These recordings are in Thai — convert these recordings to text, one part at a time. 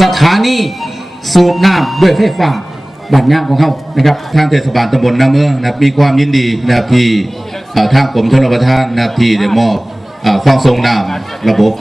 สถานีสูบน้ำด้วยไฟฟ้าบัดย่างของเขานะครับ ทางเทศบาลตำบลนาเมืองนะครับมีความยินดีนะครับที่ทางกรมชลประทานนะครับที่ได้มอบเอ่อความทรงน้ำระบบ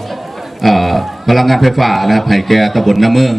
พลังงานไฟฟ้านะครับให้แก่ตำบลนาเมือง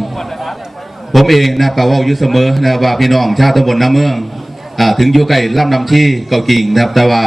ผมเองนะครับก็ว่าอยู่เสมอนะครับว่าพี่น้องชาวตำบลนาเมืองอถึงอยู่ใกล้ลำนำที่เก่ากิ่งนะครับแต่ว่า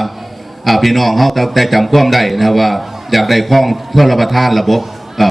พี่น้องเขาแต่จำความได้นะครับว่าอยากได้ข้องชลประทานระบบ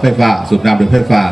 ไฟฟ้าสูบน้ำด้วยไฟฟ้า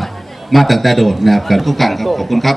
มาตั้งแต่โดดนะครับกันทุกกันครับขอบคุณครับ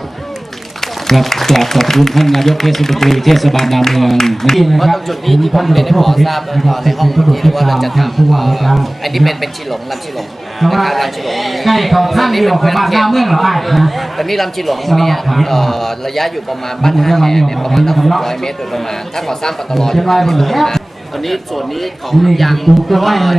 ครับกราบขอบคุณท่านนายกเทศมนตรีเทศบาลนาเมืองนี่นะเพราคตรับงจุดนี้ที่ผมเรียนให้พอทราบแล้วก็ในห้องที่ว่าเราจะทำเอ่ออันนี้เป็นเป็นชิหลงลำชิหลงนะครับลำชิหลงใกล้ของท่านที่ออกจากบ้านหน้าเมืองเหรอไอ้นะ ตอนนี้ลำชิหลงเนี่ยเอ่อระยะอยู่ประมาณบ้านท่าแพเนี่ยประมาณตั้งหกร้อยเมตรโดยประมาณ ถ้าก่อสร้างปตลอดอยู่ประมาณ ตอนนี้ส่วนนี้ของยาง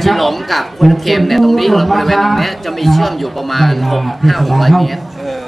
ชิหลงกับคุนเค็มเนี่ยตรงนี้บริเวณตรงเนี้ยจะมีเชื่อมอยู่ประมาณหกห้าหกร้อยเมตร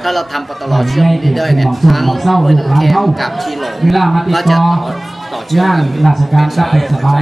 ถ้าเราทำปตลอดเชื่อมนี้ด้วยเนี่ยทั้งห้วยน้ำเค็มกับชีหลงเวลามาติดก็จะต่อต่อต่อเชื่อมย่านกันราชการจะไปสบาย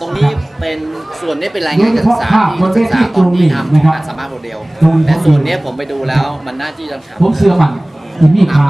ตรงนี้เป็นส่วนนี้เป็นรายงานการศึกษาที่ศึกษาตอนที่ทำการสามารถโมเดลแต่ส่วนนี้ผมไปดูแล้วมันน่าที่จะทำผมเชื่อมันที่มีค่า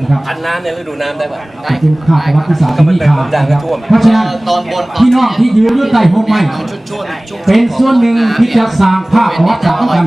นะครับพันน้ำในฤดูน้ำได้ป่ะได้เป็นค่าประวัติศาสตร์ที่มีค่านะครับเพราะฉะนั้นตอนบนพี่น้องที่ยืนอยู่ใต้ร่มไม้ชุดชุดชุดเป็นส่วนหนึ่งที่จะสร้างภาพประวัติศาสตร์กัน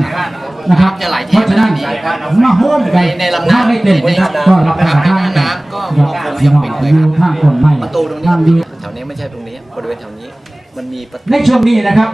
นะครับจะไหลเทเพราะฉะนั้นมาโฮมกันในลำน้ำถ้าไม่เต็มก็รับประทานใน น้ำก็นะครับคงยังปิดเลยอยู่ข้างคนไม้ประตูตรงนี้ข้างยืนแถวนี้ไม่ใช่ตรงนี้บริเวณแถวนี้มันมีประตูในช่วงนี้นะครับ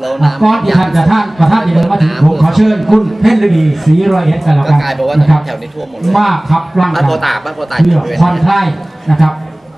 แล้วน้ำก่อนที่ท่านจะท่านประธานจะเดินมาถึงผมขอเชิญคุณเพ่นฤดีศรีร้อยเอ็ดกันแล้วก็กันกลายเป็นว่านะครับแถวนี้ท่วมหมดเลยมากครับร่างบ้านโพตากบ้านโพตากเพื่ออยู่บริเวณผ่อนคลายนะครับ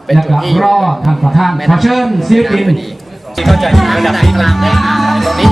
เป็นแล้วจุดก็ที่รอท่านประธานขอเชิญศิลปินก็จะอยู่ระดับนี้กลางได้อ่าตรงนี้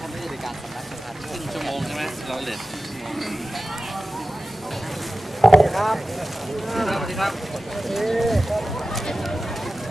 ดีวันนี้ถ้านไม่ได้เป็นการสำนักสถานครึ่งชั่วโมงใช่ไหมเราเหลทครับสวัสดีครับ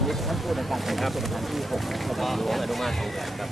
นี่ท่านพูดในการแข่งขันสถานที่ผมเขาบอกรู้อะไรรู้มากครับ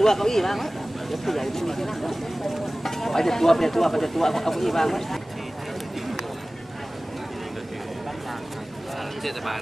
ตัวเก้าอี้บ้างไหมเดี๋ยวผู้ใหญ่ไม่มีที่นั่งไปจะตัวไปตัวไปจะตัวเอาเก้าอี้บ้างไหมเทศบาล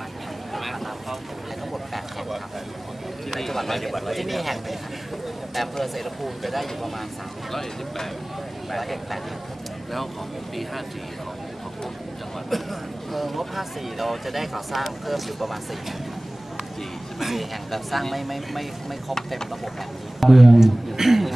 ช่ไหมเขาทั้งหมดแปดแห่งครับในจังหวัดร้อยเอ็ดที่นี่แห่งหนึ่งครับแต่อำเภอเสรภูมิจะได้อยู่ประมาณสามร้อยเอ็ดสิบแปดร้อยเอ็ดแปดแห่งแล้วของปีห้าสี่ของของจังหวัดเอองบ54เราจะได้ก่อสร้างเพิ่มอยู่ประมาณ4แห่งสี่ใช่ไหมสี่แห่งแบบสร้างไม่ไม่ไม่ไม่ครบเต็มระบบแบบนี้เมือง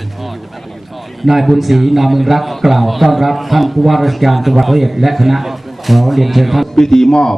นท่อใช่ไหมระบบท่อนายบุญศรีนามืองรักกล่าวต้อนรับท่านผู้ว่าราชการจังหวัดร้อยเอ็ดและคณะขอเรียนเชิญท่านพิธีมอบ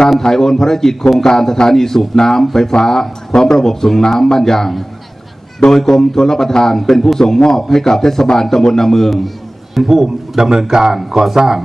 การถ่ายโอนภารกิจโครงการสถานีสูบน้ำไฟฟ้า พร้อมระบบส่งน้ำบ้านยาง โดยกรมชลประทานเป็นผู้ส่งมอบให้กับเทศบาลตำบลนาเมือง เป็นผู้ดำเนินการก่อสร้าง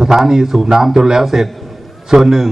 สถานีสูบน้ำจนแล้วเสร็จ ส่วนหนึ่ง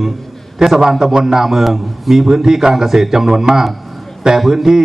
เทศบาลตำบลนาเมือง มีพื้นที่การเกษตรจำนวนมาก แต่พื้นที่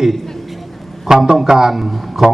ความต้องการของ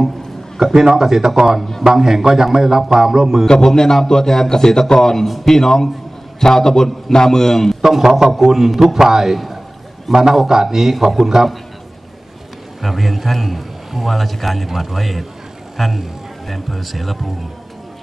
พี่น้องเกษตรกร บางแห่งก็ยังไม่ได้รับความร่วมมือกับผมแนะนำตัวแทนเกษตรกรพี่น้อง ชาวตำบลนาเมืองต้องขอขอบคุณทุกฝ่ายมาณโอกาสนี้ขอบคุณครับกราบเรียนท่านผู้ว่าราชการจังหวัดร้อยเอ็ดท่านนายอำเภอเสรภูมิ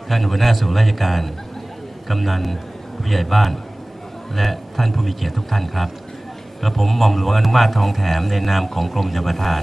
ท่านหัวหน้าส่วนราชการ กำนันผู้ใหญ่บ้าน และท่านผู้มีเกียรติทุกท่านครับกระผมหม่อมหลวงอนุมาตรทองแถมในนามของกรมชลประทาน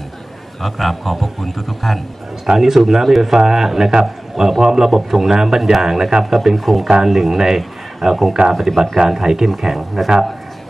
ขอกราบขอบพระคุณทุกๆท่านสถานีสูบน้ำไฟฟ้านะครับเอ่อพร้อมระบบส่งน้ำบรรยางนะครับ ก็เป็นโครงการหนึ่งในเอ่อ โครงการปฏิบัติการไทยเข้มแข็งนะครับ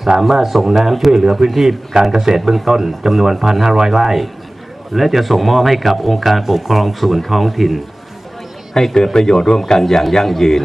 สามารถส่งน้ำช่วยเหลือพื้นที่การเกษตรเบื้องต้นจำนวน 1,500 ไร่ และจะส่งมอบให้กับองค์การปกครองส่วนท้องถิ่น ให้เกิดประโยชน์ร่วมกันอย่างยั่งยืน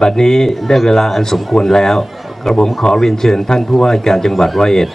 บัดนี้ได้เวลาอันสมควรแล้ว กระผมขอเรียนเชิญท่านผู้ว่าการจังหวัดร้อยเอ็ด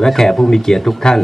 และแขกผู้มีเกียรติทุกท่าน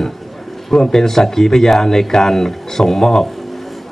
ร่วมเป็นสักขีพยานในการส่งมอบ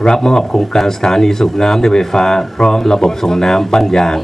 รับมอบโครงการสถานีสูบน้ำด้วยไฟฟ้า พร้อมระบบส่งน้ำบ้านยาง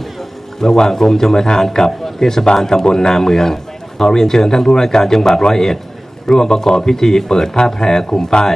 ระหว่างกรมชลประทานกับเทศบาลตำบลนาเมือง ขอเรียนเชิญท่านผู้ว่าราชการจังหวัดร้อยเอ็ด ร่วมประกอบพิธีเปิดผ้าแพรคลุมป้าย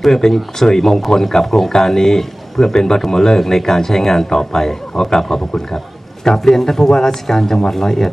เพื่อเป็นสิริมงคลกับโครงการนี้ เพื่อเป็นปฐมฤกษ์ในการใช้งานต่อไปขอกราบขอบพระคุณครับกราบเรียนท่านผู้ว่าราชการจังหวัดร้อยเอ็ด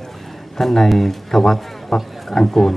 ท่านในายทวัฒน์ปักอังกูล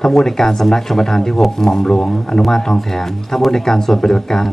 ท่านผู้ในการสำนักชมประทานที่ 6 หม่อมหลวงอนุมาตทองแถมท่านผู้ในการส่วนปฏิบัติการ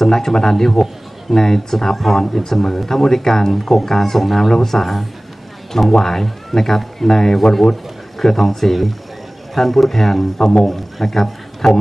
สำนักชมประทานที่ 6 ในสถาพรอินเสมอท่านผู้ในวยการโครงการส่งน้ำและวุษาหนองหวายนะครับ ในวรวุฒิเครือทองศรีท่านผู้แทนประมงนะครับ ผม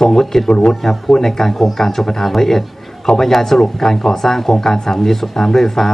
ทรงวุฒิกิจบุรวุฒิครับผู้ในการโครงการชมประทานร้อยเอ็ดขอบรรยายสรุปการก่อสร้างโครงการสถามนีสูบน้ำด้วยไฟฟ้า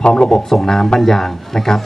พร้อมระบบส่งน้ำบรรยางนะครับ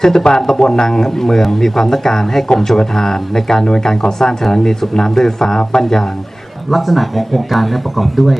เทศบาลตำบลนางเมืองมีความต้องการให้กรมชลประทาน ในการดำเนินการก่อสร้างสถานีสูบน้ำด้วยไฟฟ้าบรรยาง ลักษณะของโครงการและประกอบด้วย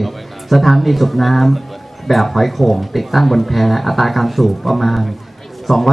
สถานีสูบน้ำแบบหอยโข่งติดตั้งบนแพอัตราการสูบประมาณ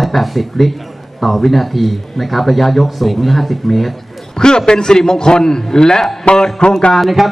280 ลิตร ต่อวินาทีนะครับ ระยะยกสูง 50 เมตร เพื่อเป็นสิริมงคลและเปิดโครงการนะครับ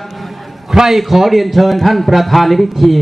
ใครขอเรียนเชิญท่านประธานในพิธี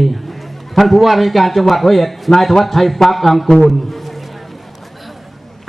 ท่านผู้ว่าราชการจังหวัดร้อยเอ็ดนายธวัชชัยฟักอังกูล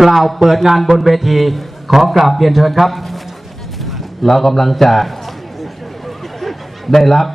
กล่าวเปิดงานบนเวที ขอกราบเรียนเชิญครับ เรากำลังจะได้รับ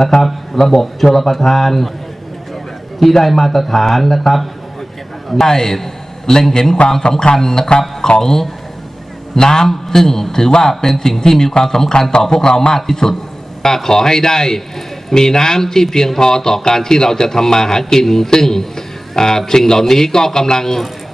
นะครับ ระบบชลประทานที่ได้มาตรฐานนะครับ ได้เล็งเห็นความสำคัญนะครับของน้ำซึ่งถือว่าเป็นสิ่งที่มีความสำคัญต่อพวกเรามากที่สุดขอให้ได้มีน้ำที่เพียงพอต่อการที่เราจะทำมาหากิน ซึ่งสิ่งเหล่านี้ก็กำลัง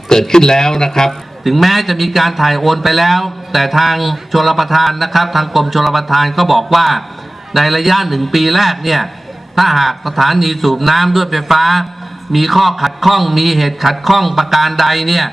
เกิดขึ้นแล้วนะครับ ถึงแม้จะมีการถ่ายโอนไปแล้ว แต่ทางชลประทานนะครับ ทางกรมชลประทานก็บอกว่า ในระยะหนึ่งปีแรกเนี่ย ถ้าหากสถานีสูบน้ำด้วยไฟฟ้า มีข้อขัดข้องมีเหตุขัดข้องประการใดเนี่ย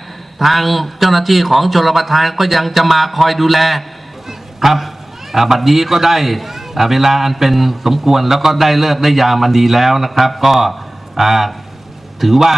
ทางเจ้าหน้าที่ของชลประทานก็ยังจะมาคอยดูแลครับบัดนี้ก็ได้เวลาอันเป็นสมควรแล้วก็ได้เลิกได้ยามันดีแล้วนะครับ ก็ถือว่า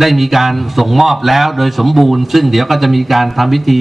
ได้มีการส่งมอบแล้วโดยสมบูรณ์ ซึ่งเดี๋ยวก็จะมีการทำพิธี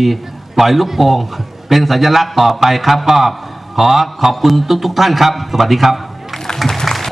ปล่อยลูกโป่งเป็นสัญลักษณ์ต่อไปครับก็ ขอขอบคุณทุกทุกท่านครับ สวัสดีครับ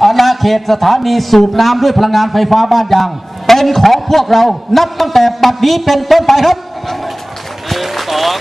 อาณาเขตสถานีสูบน้ำด้วยพลังงานไฟฟ้าบ้านยาง เป็นของพวกเรานับตั้งแต่บัดนี้เป็นต้นไปครับหนึ่งสอง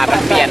าศมันเปลี่ยน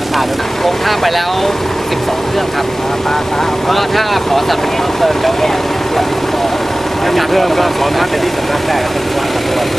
อากาศมันลงท่าไปแล้ว 12 เครื่องครับก็ถ้าขอสับสนุนเพิ่มเติมเดี๋ยวผมเพิ่มก็ขอมาแต่ที่สำนักได้ครับ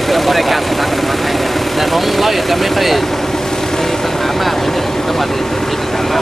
เรื่องบริการสำนักอนุมัติให้แต่ของร้อยเอ็ดจะไม่ค่อยมีปัญหามากเหมือนอย่างจังหวัดอื่นที่มีปัญหามาก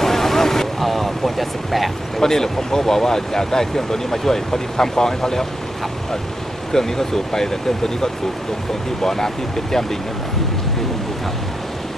เอ่อควรจะ 18ก็นี่แหละผมเขาบอกว่าอยากได้เครื่องตัวนี้มาช่วยพอดีทำคลองให้เขาแล้วครับเอ่อเครื่องนี้ก็สูบไปแต่เครื่องตัวนี้ก็สูบตรงตรงที่บ่อน้ำที่เป็นแก้มลิงนั่นแหละที่ที่ผมดูครับ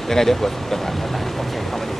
ยังไงเดี๋ยวกดประธานครับโอเคเข้ามาดี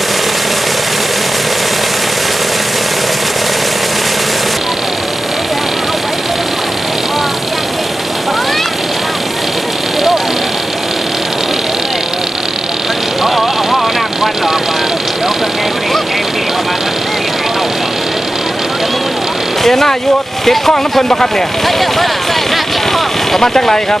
เอน่าอยู่ เก็บข้องน้ำเพลินปะครับเนี่ยเขาจะเปิดใส่หน้าที่ห้องประมาณจักไรครับ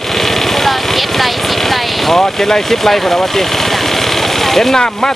กุละเจ็ดไรสิบไรอ๋อเจ็ดไรสิบไรคนละวัติเห็นน้ำมา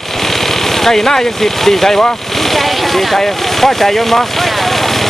ไก่หน้ายังสิบดีใจวะดีใจค่ะดีใจพ่อใจยนต์วะ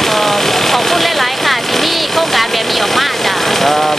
เอ่อขอบคุณหลายๆค่ะที่มีโครงการแบบนี้ออกมาจ้ะครับ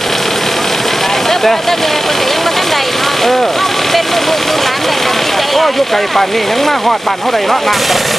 เริ่มเปิดตั้งแต่คนแต่ยังไม่ทันใดเนาะเออเป็นลูกๆลูกหลานแต่ก็ดีใจโอ้อยุไก่ป่านนี่ยังมาหอดบ้านเท่าไรเนาะน้ำ